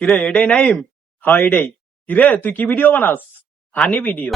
কিরে এটাই নাইম? হ্যাঁ এটাই কিরে তুই কি ভিডিও বানাস? হানি ভিডিও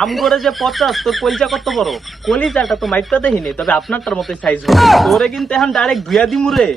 আম করে যে পচাস তোর কলিজা কত বড়? কলিজাটা তো মাইকটা দেখিনি তবে আপনারটার মতো সাইজ তোরে কিন্তু এখন ডাইরেক্ট ধুইয়া দিমু রে।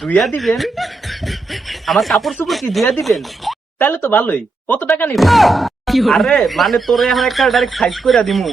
ধুইয়া দিবেন? আমার কাপড় চোপড় কি ধুইয়া দিবেন? তাহলে তো ভালোই। কত টাকা নিবেন আরে মানে তোরে এখন একটা ডাইরেক্ট সাইজ করে দিমু।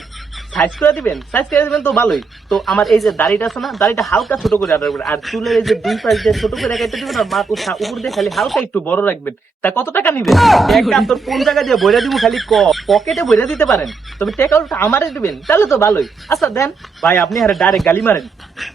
সাইজ করে দিবেন সাইজ করে দিবেন তো ভালোই। তো আমার এই যে দাড়িটা আছে না দাড়িটা হালকা ছোট করে রাখবেন আর চুলের এই যে দুই পাশ দিয়ে ছোট করে কেটে দিবেন আর মাথা উঠা- উপর দিয়ে খালি হালকা একটু বড় রাখবেন। তা কত টাকা নিবেন? একটা তোর কোন জায়গা দিয়ে বইরা দিমু খালি ক? পকেটে বইরা দিতে পারেন। তবে টাকা উল্টা আমারে দিবেন তাহলে তো ভালোই। আচ্ছা দেন ভাই আপনি আরে ডাইরেক্ট গালি মারেন।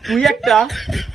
তুই একটা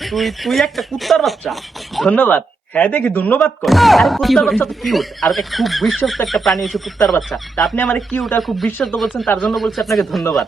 তুই তুই একটা কুত্তার বাচ্চা। ধন্যবাদ। হ্যাঁ দেখি ধন্যবাদ কর। আরে কুত্তার বাচ্চা তো কিউট আর একটা খুব বিশ্বস্ত একটা প্রাণী হচ্ছে কুত্তার বাচ্চা। তা আপনি আমার কিউট আর খুব বিশ্বস্ত বলছেন তার জন্য বলছি আপনাকে ধন্যবাদ।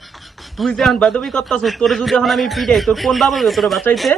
তুই বাদবি করতেছিস তোরে যদি এখন আমি পিটাই তোর কোন বাবা তোরে বাঁচাইতে?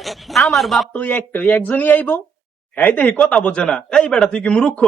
আমার বাপ তুই একটা একজনই আইবো। হ্যাঁ দেখি কথা বোঝে না। এই বেটা তুই কি মূর্খ?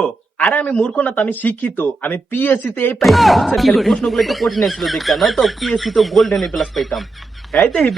আরে আমি মূর্খ না তো আমি শিক্ষিত। আমি পিএসসি তে এই পাইছি প্রশ্নগুলো একটু কঠিন ছিল দেখা নয়তো পিএসসি তো গোল্ডেন এ প্লাস পাইতাম।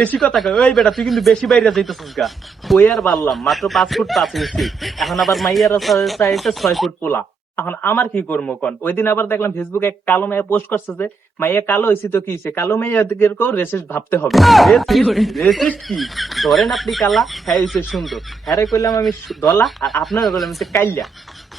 বেশি কথা কয়। ওই বেটা তুই কিন্তু বেশি বাইরে যাইতেছিস গা। কই আর মাত্র পাঁচ ফুট পাঁচ ইঞ্চি এখন আবার মাইয়ার চাইছে ছয় ফুট পোলা। এখন আমার কি করব কোন? ওই দিন আবার দেখলাম ফেসবুকে এক কালো মেয়ে পোস্ট করছে যে মাইয়া কালো হয়েছি তো কি হয়েছে কালো মেয়েদেরকেও রেসিস্ট ভাবতে হবে। রেসিস্ট কি? ধরেন আপনি কালা হ্যাঁ হয়েছে সুন্দর। হ্যাঁ রে কইলাম আমি দলা আর আপনার কইলাম হচ্ছে কাইলা।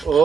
ও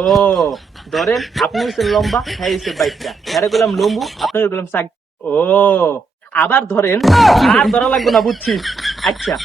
ধরেন আপনি হচ্ছে লম্বা হ্যাঁ হচ্ছে বাইকটা হ্যাঁ রে কইলাম লম্বু আপনার কইলাম সাক ও আবার ধরেন আর ধরা লাগবে না বুঝছি আচ্ছা।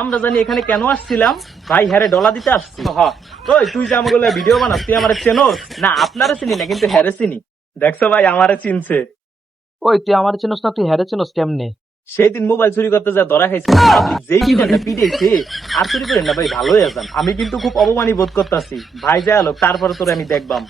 আমরা জানি এখানে কেন আসছিলাম? ভাই হ্যারে ডলা দিতে আসছি। হ্যাঁ। ওই তুই যে আমাকে ভিডিও বানাস তুই আমার চেনোস? না আপনারা চিনি না কিন্তু হ্যারে চিনি। দেখছ ভাই আমারে চিনছে। ওই তুই আমার চিনস না তুই হ্যারে চিনস কেমনে? সেই দিন মোবাইল চুরি করতে যা ধরা খাইছে। যেই পিটাইছে আর চুরি করেন না ভাই ভালোই আছেন আমি কিন্তু খুব অপমানী বোধ করতেছি। ভাই যা আলো তারপরে তোরে আমি দেখবাম।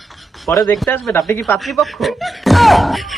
পরে দেখতে আসবেন আপনি কি পাতৃপক্ষ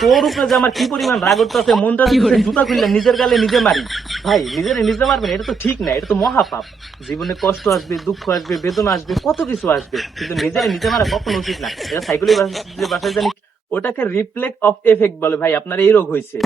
তোর উপরে যে আমার কি পরিমাণ রাগ উঠতেছে মনটা জুতা খুললে নিজের গালে নিজে মারি। ভাই নিজের নিজে মারবেন এটা তো ঠিক না এটা তো মহাপাপ। জীবনে কষ্ট আসবে দুঃখ আসবে বেদনা আসবে কত কিছু আসবে কিন্তু নিজের নিজে মারা কখনো উচিত না। এটা সাইকোলজি বাসায় জানি ওটাকে রিফ্লেক্ট অফ এফেক্ট বলে। ভাই আপনার এই রোগ হয়েছে।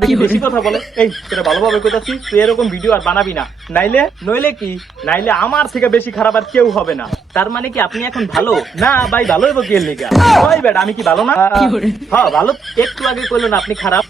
দেখি বেশি কথা বলে। এই তোরা ভালোভাবে কোথাচ্ছি তুই এরকম ভিডিও আর বানাবি না। নাইলে নইলে কি? নাইলে আমার থেকে বেশি খারাপ আর কেউ হবে না। তার মানে কি আপনি এখন ভালো? না ভাই ভালো হইব কি লিগা? ওই বেটা আমি কি ভালো না? হ্যাঁ ভালো। একটু আগে কইলেন আপনি খারাপ।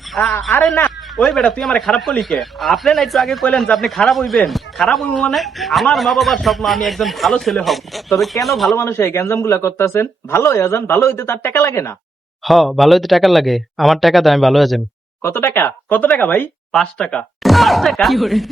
আরে না ওই বেটা তুই আমার খারাপ করলি কে? আপনি না একটু আগে কইলেন যে আপনি খারাপ হইবেন। খারাপ হইব মানে আমার মা বাবার স্বপ্ন আমি একজন ভালো ছেলে হব। তবে কেন ভালো মানুষ এই গ্যাঞ্জামগুলা করতেছেন? ভালো হয়ে যান ভালো হইতে তার টাকা লাগে না। হ ভালো হইতে টাকা লাগে। আমার টাকা দেয় আমি ভালো আছি কত টাকা? কত টাকা ভাই? পাঁচ টাকা। পাঁচ টাকা?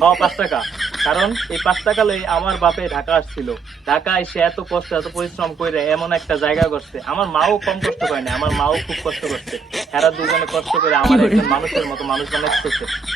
হ পাঁচ টাকা। কারণ এই পাঁচ টাকা লই আমার বাপে ঢাকা আসছিল। ঢাকা এসে এত কষ্ট এত পরিশ্রম করে এমন একটা জায়গা করছে। আমার মাও কম কষ্ট করে না আমার মাও খুব কষ্ট করছে। এরা দুজনে কষ্ট করে আমার একজন মানুষের মতো মানুষ বানাচ্ছে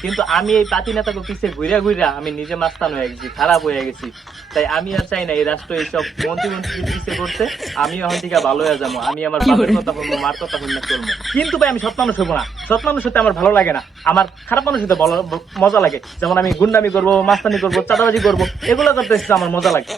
কিন্তু আমি এই পাতি নেতাকে পিছে ঘুরে ঘুরে আমি নিজে মাস্তান হয়ে গেছি খারাপ হয়ে গেছি। তাই আমি আর চাই না এই রাষ্ট্র এইসব মন্ত্রী মন্ত্রী পিছে করছে আমি এখন থেকে ভালো হয়ে যাব আমি আমার বাপের কথা শুনব মার কথা শুনলে চলবো। কিন্তু ভাই আমি সৎ মানুষ হব না। সৎ মানুষ হতে আমার ভালো লাগে না। আমার খারাপ মানুষ হতে ভালো মজা লাগে। যেমন আমি গুন্ডামি করব মাস্তানি করব চাঁদাবাজি করব। এগুলো করতে এসেছে আমার মজা লাগে।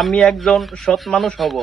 আমি একজন সৎ মানুষ হব।